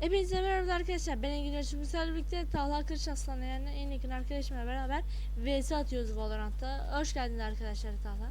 Hepinize merhaba arkadaşlar. Ben Engin Öztürk. Sizlerle birlikte Talha Kılıç Aslan'la yani en yakın arkadaşımla beraber VS atıyoruz Valorant'ta. Hoş geldin arkadaşlar Talha.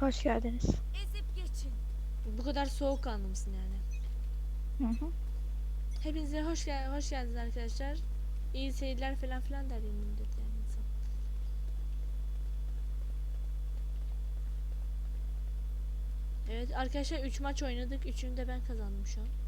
Hoş geldiniz. Ezip geçin. Bu kadar soğukkanlı mısın yani? Hı hı. Hepinize hoş gel hoş geldiniz arkadaşlar. İyi seyirler falan filan der yani millet yani insan. Evet arkadaşlar 3 maç oynadık. Üçünü de ben kazandım şu an.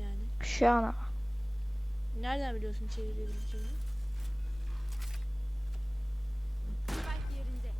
Yani. Şu an ama. Nereden biliyorsun çevirebileceğini? Spike yerinde.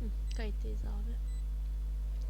Hı, kayıttayız abi.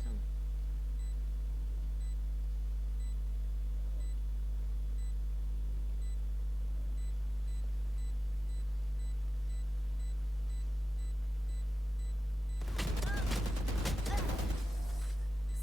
Tamam.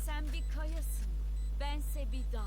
Sen bir kayasın. Bense bir dağ.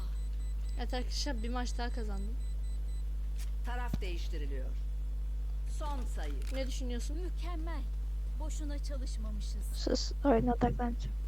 Evet arkadaşlar bir maç daha kazandım. Taraf değiştiriliyor. Son sayı. Ne düşünüyorsun? Mükemmel. Boşuna çalışmamışız. Siz oyuna odaklanacağım.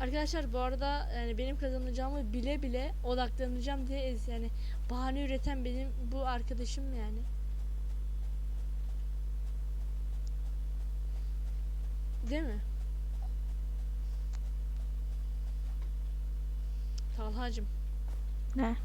Arkadaşlar bu arada yani benim kazanacağımı bile bile odaklanacağım diye ez- yani bahane üreten benim bu arkadaşım yani. Değil mi? Talhacım Ne?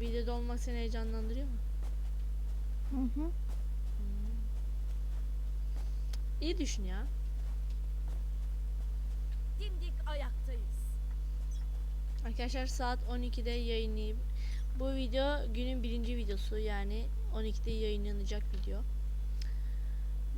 videoda olmak seni heyecanlandırıyor mu? Hı hı. İyi düşün ya. Dimdik ayaktayız. Arkadaşlar saat 12'de yayınlayıp bu video günün birinci videosu yani 12'de yayınlanacak video.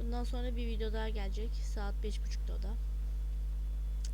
Bundan sonra bir video daha gelecek saat 5.30'da o da.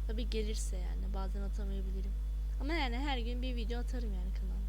Tabi gelirse yani bazen atamayabilirim. Ama yani her gün bir video atarım yani kanala.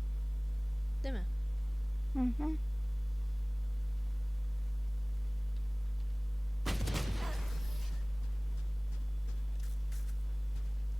Değil mi? Hı hı.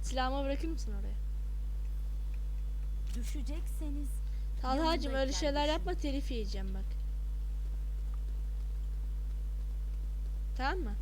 Silahımı bırakır mısın oraya? Düşecekseniz Talhacım öyle şeyler düşün. yapma telif yiyeceğim bak. Tamam mı?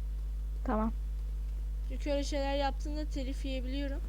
Tamam. Çünkü öyle şeyler yaptığında telif yiyebiliyorum.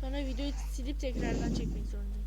Sonra videoyu silip tekrardan çekmek zorundayım.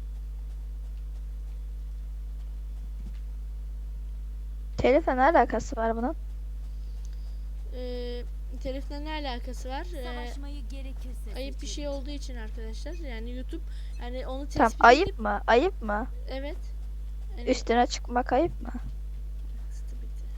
Telifle ne alakası var bunun? Ee, telifle ne alakası var? Ee, ayıp bir şey olduğu için arkadaşlar. Yani YouTube yani onu tespit Tamam edip- ayıp mı? Ayıp mı? Evet. Yani, Üstüne çıkmak ayıp mı?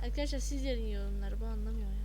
Arkadaşlar siz yarın yorumları bu anlamıyor ya.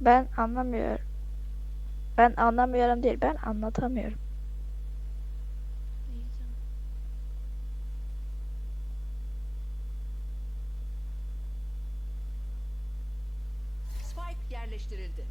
Ben anlamıyorum. Ben anlamıyorum değil ben anlatamıyorum. Spike yerleştirildi.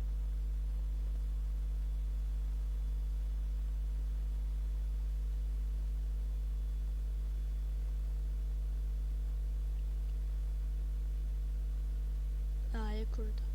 A'ya kurdu.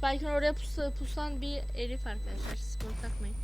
Spike'ın oraya pusa, pusan bir herif arkadaşlar. Siz bunu takmayın.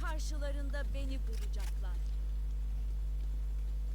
Karşılarında beni bulacaklar.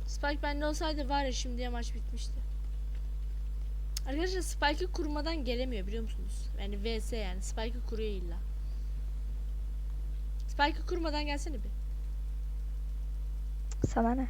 Spike bende olsaydı var ya şimdiye maç bitmişti. Arkadaşlar Spike'ı kurmadan gelemiyor biliyor musunuz? Yani VS yani Spike'ı kuruyor illa. Spike'ı kurmadan gelsene bir. Sana ne?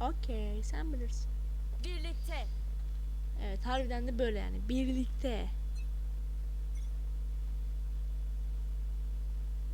Okey sen bilirsin. Birlikte. Evet harbiden de böyle yani birlikte.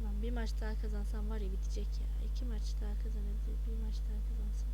Lan bir maç daha kazansam var ya bitecek ya. İki maç daha kazanabilir. Bir maç daha kazansam.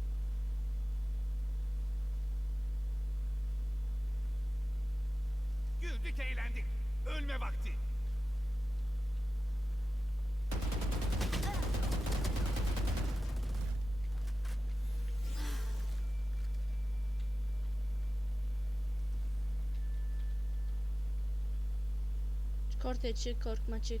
Çık ortaya çık korkma çık.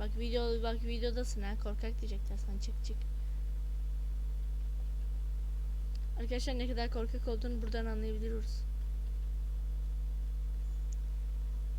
Bak video bak videodasın ha korkak diyecekler sana çık çık. Arkadaşlar ne kadar korkak olduğunu buradan anlayabiliyoruz.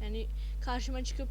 Yani karşıma çıkıp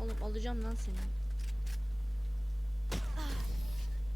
Oğlum alacağım lan seni.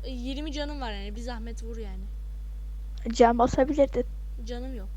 Ay, 20 canım var yani bir zahmet vur yani. Can basabilirdin. Canım yok.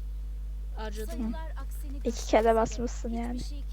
Harcadım. Sayılar İki kere basmışsın yani. Şey. İki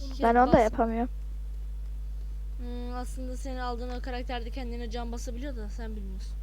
Bunu kere Ben onu da yapamıyorum. Hmm, aslında senin aldığın o karakterde kendine can basabiliyor da sen bilmiyorsun.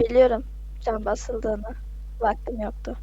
Biliyorum can basıldığını. Vaktim yoktu.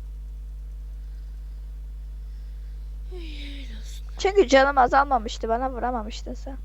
Olsun. Çünkü canım azalmamıştı. Bana vuramamıştın sen.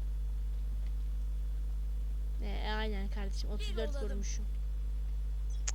Ee, aynen kardeşim 34 olalım. vurmuşum.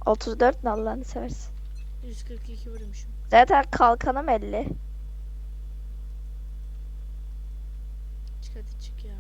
34 ne Allah'ını seversin. 142 vurmuşum. Zaten kalkanım 50. Çık hadi çık ya.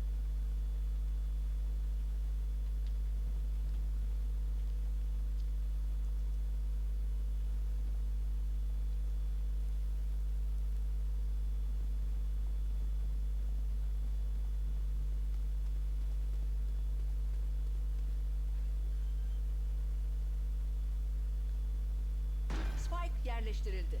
Spike yerleştirildi.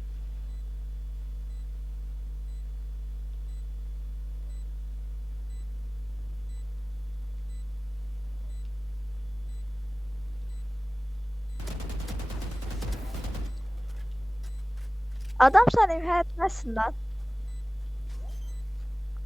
Adam sen imha etmezsin lan.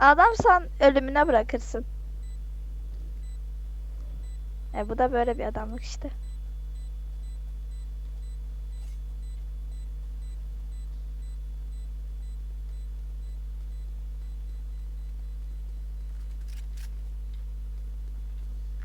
Adam sen ölümüne bırakırsın. E bu da böyle bir adamlık işte.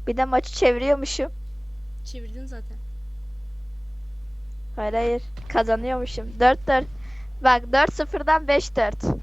Bir de maçı çeviriyormuşum. Çevirdin zaten. Hayır hayır. Kazanıyormuşum. 4-4. Bak 4-0'dan 5-4.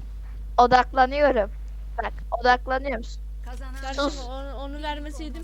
Odaklanıyorum. Bak odaklanıyorum. Kazanan Sus. onu, onu vermeseydim.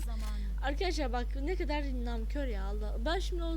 Arkadaşlar bak ne kadar namkör ya Allah. Ben şimdi o,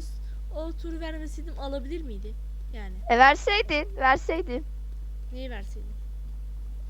o turu vermeseydim alabilir miydi? Yani E verseydin, verseydin. neyi verseydim?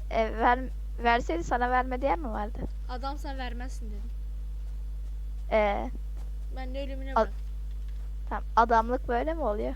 E ver, verseydi sana verme diyen mi vardı? Adam sen vermezsin dedim. E Ben de ölümüne Al- bırak. tamam adamlık böyle mi oluyor?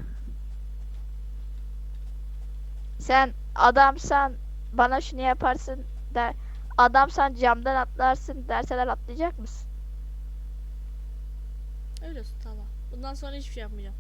Sen adamsan bana şunu yaparsın der. Adamsan camdan atlarsın derseler atlayacak mısın? Öyle olsun tamam. Bundan sonra hiçbir şey yapmayacağım.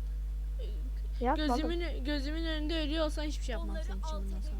Yapma oğlum, Gözümün gözümün önünde ölüyor olsan hiçbir şey yapmam Onları senin için bundan sonra.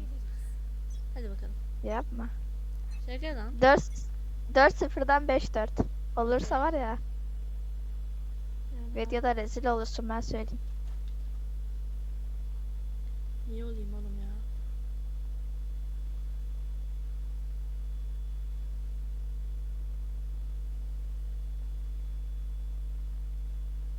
Hadi bakalım. Yapma. Şaka lan. 4 4-0'dan 5-4. Olursa var ya videoda rezil olursun ben söyleyeyim. Niye olayım oğlum ya?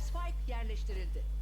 Spike yerleştirildi.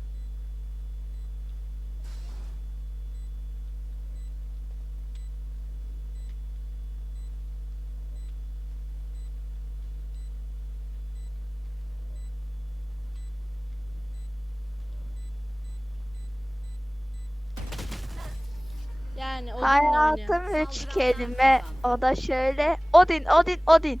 Yani oynuyor. Hayatım üç Saldıranlar kelime. O da şöyle. Odin, Odin, Odin.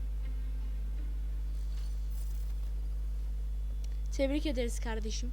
Tebrik ederiz kardeşim.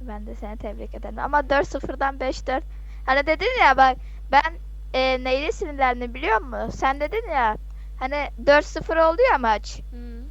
Ben de seni tebrik ederim. Ama 4-0'dan 5-4. Hani dedin ya bak ben e, neyle sinirlendim biliyor musun? Sen dedin ya hani 4-0 oldu ya maç. Hı,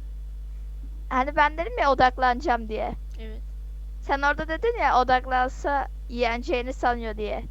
Hani ben dedim ya odaklanacağım diye. evet. Sen orada dedin ya odaklansa yeneceğini sanıyor diye.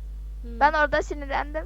Hı. Ben orada sinirlendim.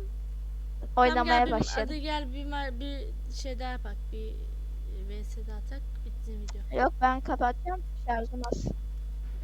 Tamam, Oynamaya bir- başladım. Hadi gel bir, bir şey daha yapak. Bir e, vs daha atak. Bitti video. Yok ben kapatacağım. Şarjım az.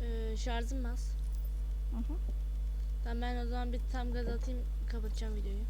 Ee, şarjım az. Hı hı. Tamam ben o zaman bir tam gaz atayım kapatacağım videoyu.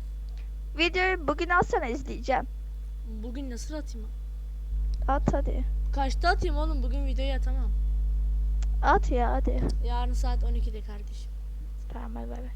Videoyu bugün alsana izleyeceğim. Bugün nasıl atayım? At hadi. Kaçta atayım oğlum? Bugün videoyu atamam. At ya hadi. Yarın saat 12'de kardeşim. Tamam bay. Bay bay.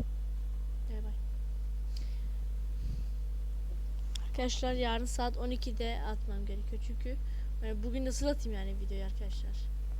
Arkadaşlar yarın saat 12'de atmam gerekiyor çünkü yani bugün nasıl atayım yani videoyu arkadaşlar.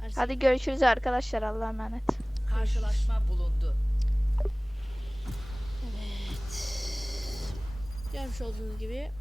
Her Hadi görüşürüz arkadaşlar Allah'a emanet. Karşılaşma bulundu. Evet. Görmüş olduğunuz gibi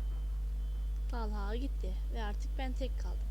Talha gitti ve artık ben tek kaldım.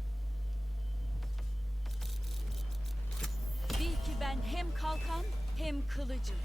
Bil ki ben hem kalkan hem kılıcım.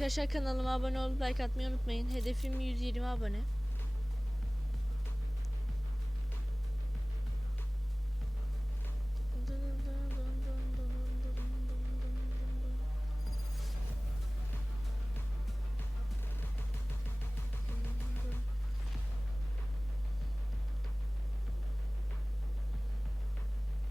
Arkadaşlar kanalıma abone olup like atmayı unutmayın. Hedefim 120 abone.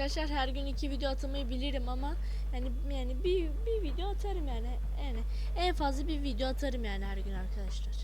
Arkadaşlar her gün iki video atamayı bilirim ama yani yani bir, bir video atarım yani yani en fazla bir video atarım yani her gün arkadaşlar.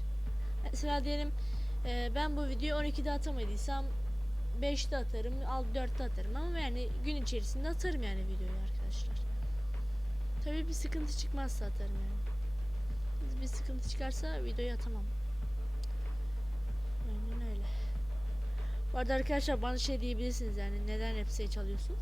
Mesela diyelim e, ben bu videoyu 12'de atamadıysam 5'te atarım, 4'te atarım ama yani gün içerisinde atarım yani videoyu arkadaşlar. Tabii bir sıkıntı çıkmazsa atarım yani. Bir sıkıntı çıkarsa videoyu atamam. Aynen öyle. Bu arada arkadaşlar bana şey diyebilirsiniz yani neden hep Sage alıyorsun?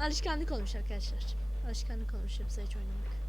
Alışkanlık olmuş arkadaşlar. Alışkanlık olmuş hep Sage oynamak.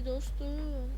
Gir dostum.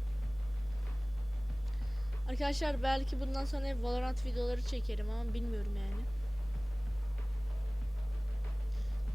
Arkadaşlar belki bundan sonra hep Valorant videoları çekerim ama bilmiyorum yani.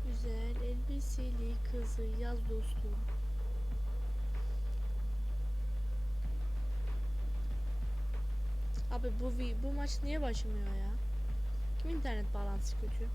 Güzel elbiseli kızı yaz dostum. Abi bu bu maç niye başlamıyor ya? Kim internet bağlantısı kötü?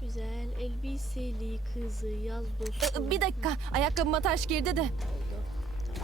Güzel elbiseli kızı yaz dostum. Ee, Bir dakika ayakkabıma taş girdi de. Oldu.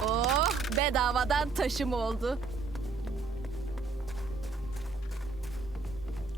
Oh bedavadan taşım oldu.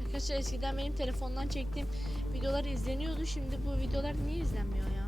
Arkadaşlar eskiden benim telefondan çektiğim videolar izleniyordu. Şimdi bu videolar niye izlenmiyor ya?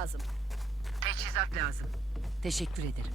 Lazım. Teçhizat lazım. Teşekkür ederim.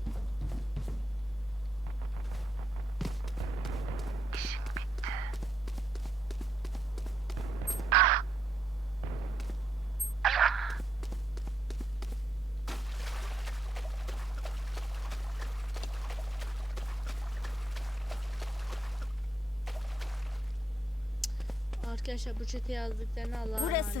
Arkadaşlar bu çete yazdıklarını Allah'a Burası.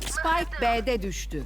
Spike B'de düştü.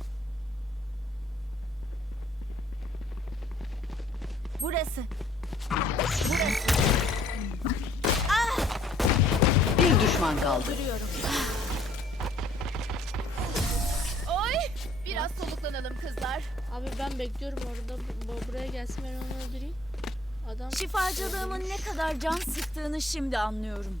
Kadar can sıktığını şimdi anlıyorum.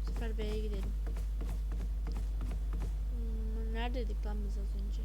Bu sefer B'ye gidelim. Hmm, neredeydik lan biz az önce?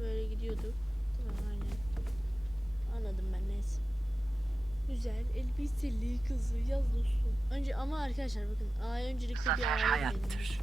Böyle gidiyorduk. Tamam aynen. Anladım ben neyse. Güzel elbiseli kızı yaz dostum. Önce ama arkadaşlar bakın A'ya öncelikle bir A'ya gidelim. hayattır.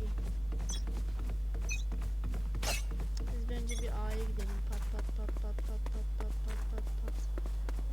Biz bence bir A'ya gidelim. Pat pat pat pat pat pat pat pat pat.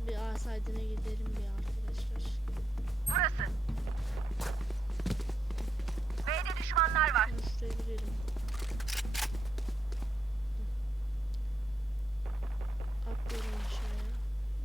Bir A saydığına gidelim bir arkadaşlar. Burası. B'de düşmanlar var. Ben şuraya girelim. Atlayalım aşağıya.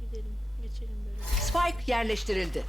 Gidelim. Geçelim böyle. Spike yerleştirildi.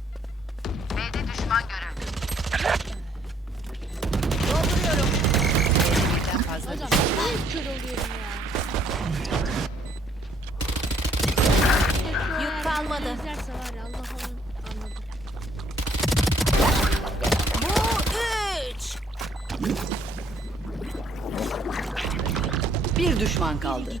Düşman kaldı.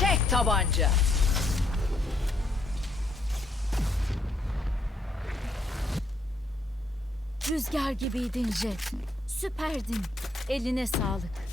Tek tabanca. Rüzgar gibiydin Jet. Süperdin. Eline sağlık.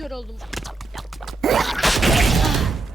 Kör oldum.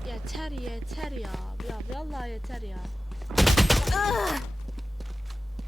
yeter yeter ya. Ya vallahi yeter ya.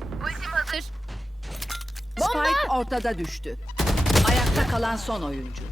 Ultim hazır. Spike ortada düştü. Ayakta kalan son oyuncu.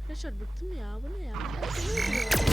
Arkadaşlar bıktım ya. Bu ne ya? Ne diyor? Şuraya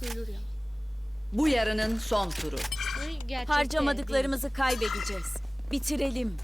Koyulur ya. Bu yarının son turu. Bu gerçekte değil. Harcamadıklarımızı kaybedeceğiz. Bitirelim.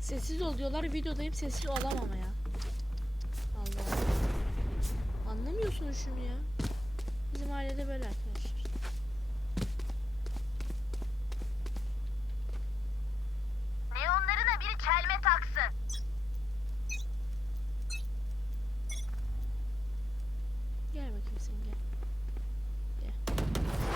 Sessiz ol diyorlar. Videodayım sessiz olamam ama ya. Allah. Anlamıyorsunuz şunu ya. Bizim ailede böyle arkadaşlar. Neonlarına bir çelme taksın. Gel bakayım sen gel.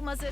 Ultim hazır.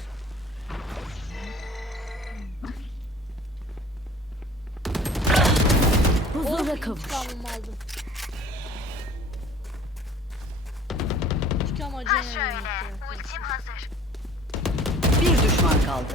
Huzura kavuş. İntikamımı aldım. İntikam. Ultim hazır. Bir düşman kaldı.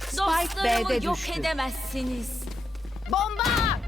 Spike Dostlarımı B'de yok düştü. edemezsiniz. Bomba!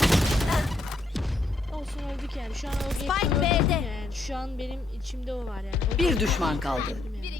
Olsun öldük yani. Şu an o Spike B'de. Yani. Şu an benim içimde o var yani. O Bir düşman kaldı. öldüm yani.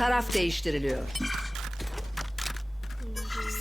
Taraf değiştiriliyor.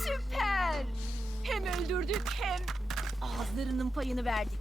Süper. Hem öldürdük hem ağızlarının payını verdik.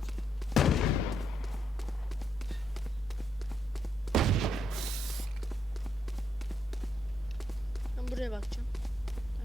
Ben buraya bakacağım.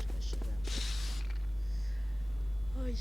Arkadaşlar ben. Ay.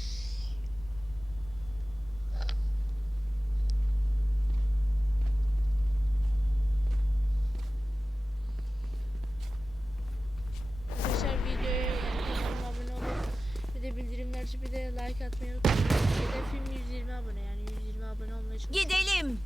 Like atmayı unutmayın. Hedefim 120 abone yani 120 abone olmaya çalışıyorum. Gidelim.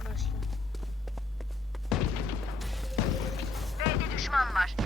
Başla. B'de düşman var.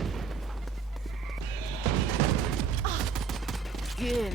Güm.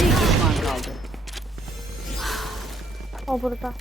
Bir düşman kaldı. O burada.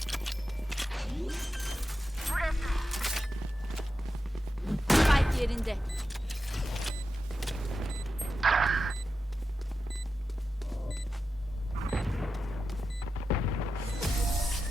Spike yerinde.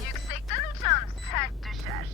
Yüksekten uçan sert düşer.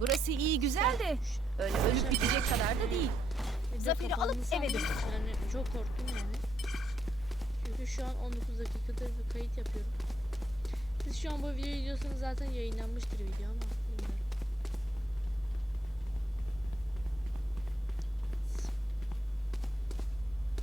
Burası iyi güzel de öyle ölüp bitecek kadar da değil. Zaferi alıp eve dön. Yani çok korktum yani. Şu an 19 dakikadır bir kayıt yapıyorum. Siz şu an bu videoyu izliyorsanız zaten yayınlanmıştır video ama bilmiyorum.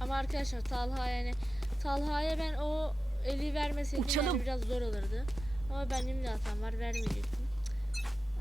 Ama arkadaşlar Talha yani Talha'ya ben o eli vermeseydim Uçalım. yani biraz zor olurdu. Ama benim de hatam var vermeyecektim.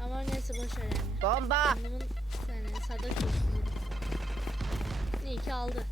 Ama neyse boşver yani. Bomba. Hanımın yani sadak olsun. İyi ki aldı.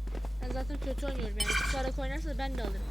Ben zaten kötü oynuyorum yani. Tutarak oynarsa ben de alırım.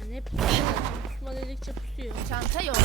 Yani hep. Pusma dedikçe pusuyor. Çanta yolda.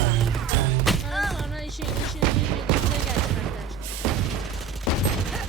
Sonra, sonra işin işine girmediğimde geldik arkadaşlar.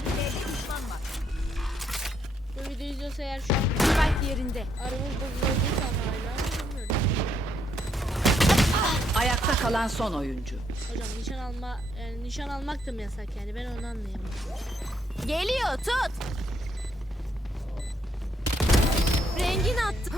B'de düşman var. Bu videoyu izliyorsa eğer şu an Spike yerinde. aramız bozulduğu hala bilmiyorum. Ayakta kalan son oyuncu. Hocam nişan alma yani nişan almak da mı yasak yani ben onu anlayamadım. Geliyor tut. Rengin attı.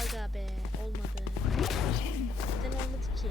Aga be olmadı. Neden olmadı ki?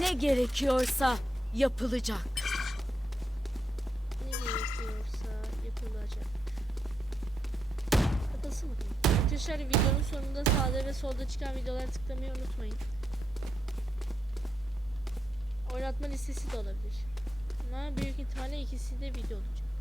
Ne gerekiyorsa yapılacak. Ne gerekiyorsa yapılacak. Kapatılsın bakalım. Arkadaşlar videonun sonunda sağda ve solda çıkan videolara tıklamayı unutmayın. Oynatma listesi de olabilir. Ama büyük ihtimalle ikisi de video olacak.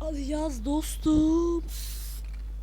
Al yaz dostum.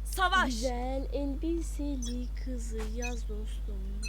Savaş. Güzel elbiseli kızı yaz dostum.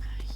Ay.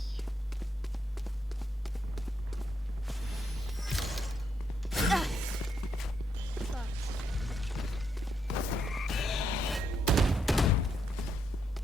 Bak.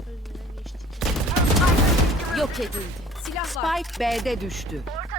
Ölmeden geçtik. ya. Yok edildi. Silah var. Spike B'de düştü. Ortada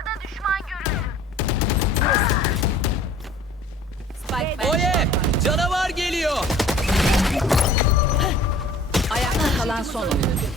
kalan son oyuncu.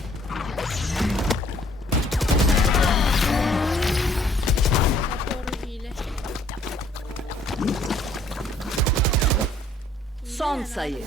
Son sayı.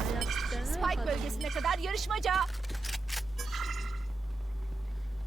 Spike bölgesine kadar yarışmaca.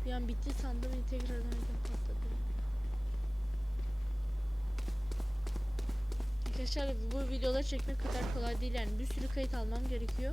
Bir an bitti sandım tekrardan ödüm patladı. Arkadaşlar bu videoları çekmek kadar kolay değil yani bir sürü kayıt almam gerekiyor.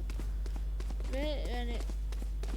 Ve yani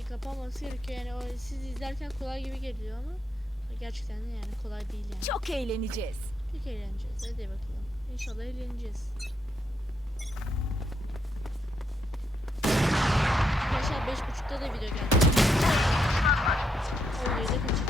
kapanması gerekiyor yani o siz izlerken kolay gibi geliyor ama gerçekten de yani kolay değil yani. Çok eğleneceğiz. Çok eğleneceğiz hadi bakalım. İnşallah eğleneceğiz. Arkadaşlar 5.30'da da video geldi. O videoyu da.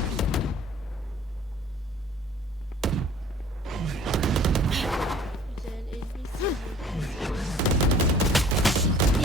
Güzel elbise.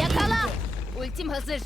Yakala. Ultim hazır.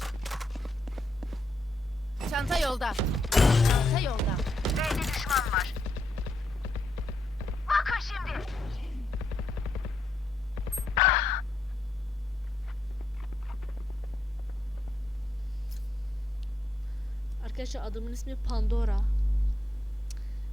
Çanta yolda. Çanta yolda. B'de düşman var. Bakın şimdi. Arkadaşlar adamın ismi Pandora.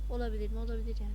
Olabilir mi? Olabilir yani.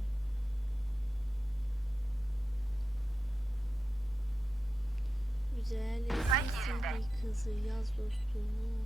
Güzel elbiseli kızı yaz dostumu.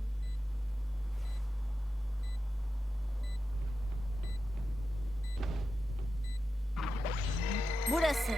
Burası.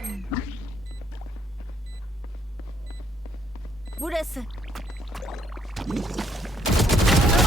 Burası.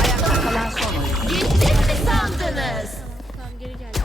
Ayakta kalan son oyuncu. Gittik mi sandınız? Tamam tamam geri geldi.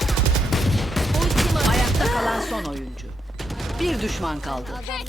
Ayakta kalan son oyuncu. Bir düşman kaldı. Yani.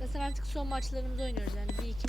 Zaten artık son maçlarımızı oynuyoruz yani bir iki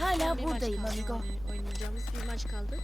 Hala maç buradayım kaldı amigo. oynay- Oynayacağımız bir maç kaldı.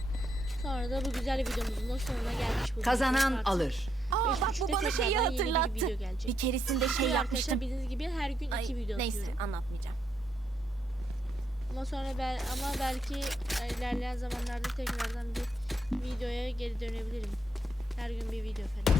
Sonra da bu güzel videomuzun da sonuna gelmiş bulunuyoruz. Kazanan Artık alır. Aa bak buçukta bu bana şeyi tekrardan yeni bir hatırlattı. video gelecek. Bir keresinde şey yapmıştım. bildiğiniz gibi her gün Ay, iki video neyse atıyorum. anlatmayacağım. Ama sonra bel ama belki ilerleyen zamanlarda tekrardan bir videoya geri dönebilirim. Her gün bir video falan.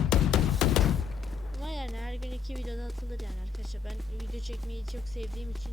Ama yani her gün iki videoda atılır yani arkadaşlar. Ben video çekmeyi çok sevdiğim için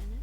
yani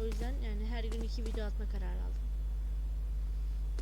o yüzden yani her gün iki video atma kararı aldım.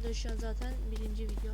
Bu da şu an zaten birinci video.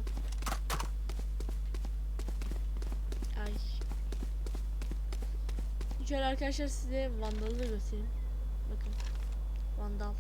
Ay. Şöyle arkadaşlar size Vandal'ı da göstereyim. Bakın. Vandal.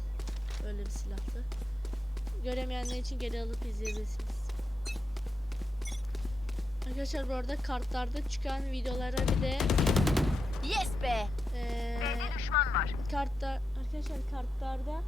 Böyle bir silahtı. Göremeyenler için geri alıp izleyebilirsiniz. Arkadaşlar bu arada kartlarda çıkan videolara bir de Yes be. B'de düşman var. kartlar arkadaşlar kartlarda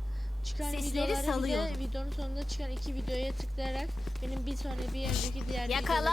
çıkan Sesleri videolara bir de videonun sonunda çıkan iki videoya tıklayarak benim bir sonra bir önceki diğer Yakala.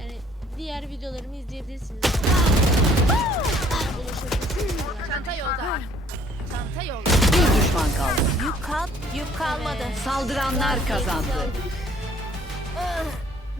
yani diğer videolarımı izleyebilirsiniz. Ulaşabilirsiniz. Çanta yolda. Çanta yolda. Bir düşman kaldı. Yük kal, yük kalmadı. Saldıranlar kazandı. Ah,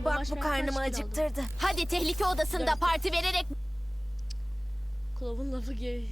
Bak maç bu ben karnımı kaç kilo acıktırdı. Hadi tehlike odasında Dört. parti vererek Kılavun lafı geri.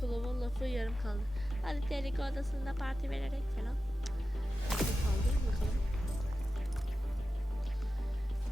Kılavun lafı yarım kaldı. Hadi tehlike odasında parti vererek falan.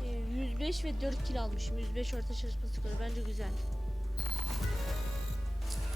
Ee, 105 ve 4 kill almışım. 105 orta çalışma skoru. Bence güzel.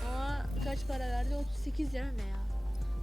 Ama kaç para verdi? 38 lira ne ya?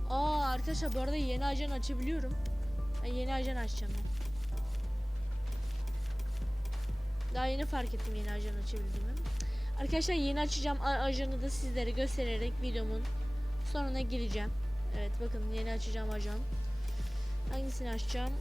Aa arkadaşlar bu arada yeni ajan açabiliyorum. Ben yeni ajan açacağım ben. Daha yeni fark ettim yeni ajan açabildiğimi. Arkadaşlar yeni açacağım ajanı da sizlere göstererek videomun sonuna gireceğim. Evet bakın yeni açacağım ajan. Hangisini açacağım?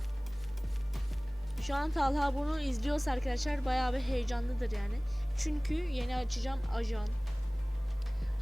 Şu an Talha bunu izliyorsa arkadaşlar bayağı bir heyecanlıdır yani. Çünkü yeni açacağım ajan.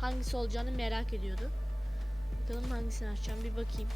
Hangisi olacağını merak ediyordu. Bakalım hangisini açacağım bir bakayım.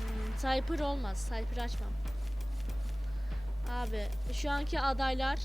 Hmm, Cypher olmaz. Cypher açmam. Abi şu anki adaylar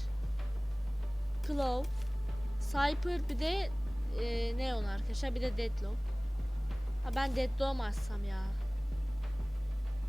Claw, Cypher bir de e, Neon arkadaşlar bir de Deadlock. Ha ben Deadlock açsam ya?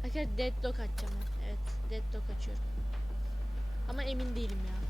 Arkadaşlar Deadlock açacağım. Evet Deadlock açıyorum. Ama emin değilim ya.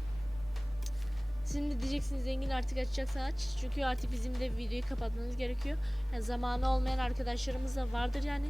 Şimdi diyeceksiniz zengin artık açacaksan aç. Çünkü artık bizim de videoyu kapatmamız gerekiyor. Yani zamanı olmayan arkadaşlarımız da vardır yani.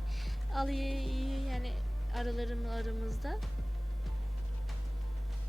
Al yani aralarım aramızda.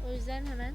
O yüzden hemen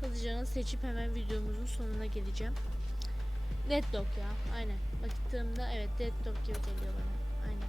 hızlıca seçip hemen videomuzun sonuna geleceğim. Deadlock ya. Aynen. Baktığımda evet Deadlock gibi geliyor bana. Aynen.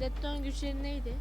Deadlock'un güçleri neydi?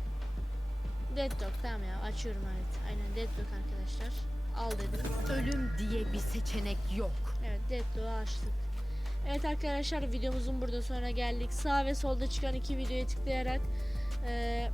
Deadlock tamam ya açıyorum evet. Aynen Deadlock arkadaşlar. Al dedim. Ölüm diye bir seçenek yok. Evet Deadlock'u açtık. Evet arkadaşlar videomuzun burada sonuna geldik. Sağ ve solda çıkan iki videoya tıklayarak eee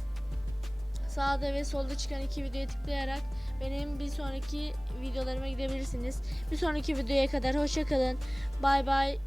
sağda ve solda çıkan iki videoya tıklayarak benim bir sonraki videolarıma gidebilirsiniz. Bir sonraki videoya kadar hoşça kalın. Bay bay.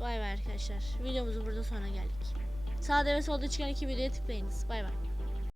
Bay bay arkadaşlar. Videomuzun burada sonuna geldik. Sağda ve solda çıkan iki videoya tıklayınız. Bay bay.